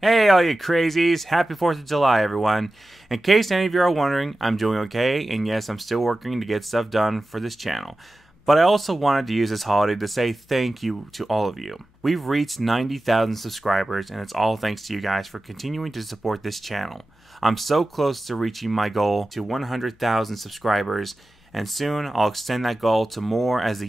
Hey, all you crazies! Happy 4th of July, everyone. In case any of you are wondering, I'm doing okay, and yes, I'm still working to get stuff done for this channel. But I also wanted to use this holiday to say thank you to all of you. We've reached 90,000 subscribers, and it's all thanks to you guys for continuing to support this channel. I'm so close to reaching my goal to 100,000 subscribers, and soon I'll extend that goal to more as the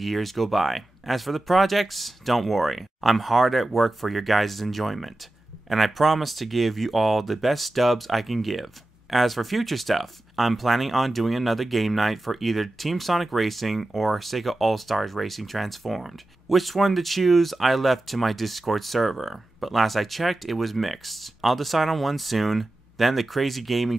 years go by. As for the projects, don't worry. I'm hard at work for your guys' enjoyment and I promise to give you all the best stubs I can give. As for future stuff, I'm planning on doing another game night for either Team Sonic Racing or Sega All Stars Racing Transformed. Which one to choose, I left to my Discord server, but last I checked, it was mixed. I'll decide on one soon, then the crazy gaming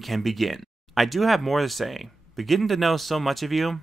can begin. I do have more to say, but getting to know so much of you,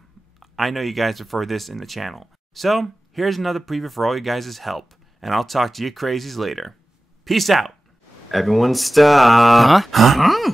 I know you guys prefer this in the channel. So, here's another preview for all you guys' help, and I'll talk to you crazies later. Peace out! Everyone stop. Huh? Huh? Hmm.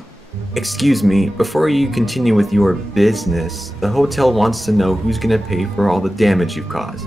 Excuse me, before you continue with your business, the hotel wants to know who's gonna pay for all the damage you've caused.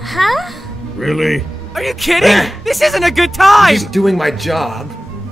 Huh? Really? Are you kidding? This isn't a good time! I'm just doing my job.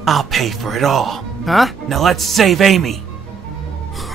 I'll pay for it all. Huh? Now let's save Amy.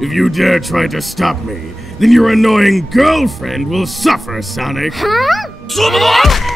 if you dare try to stop me, then your annoying girlfriend will suffer, Sonic. Huh?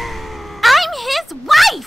Why?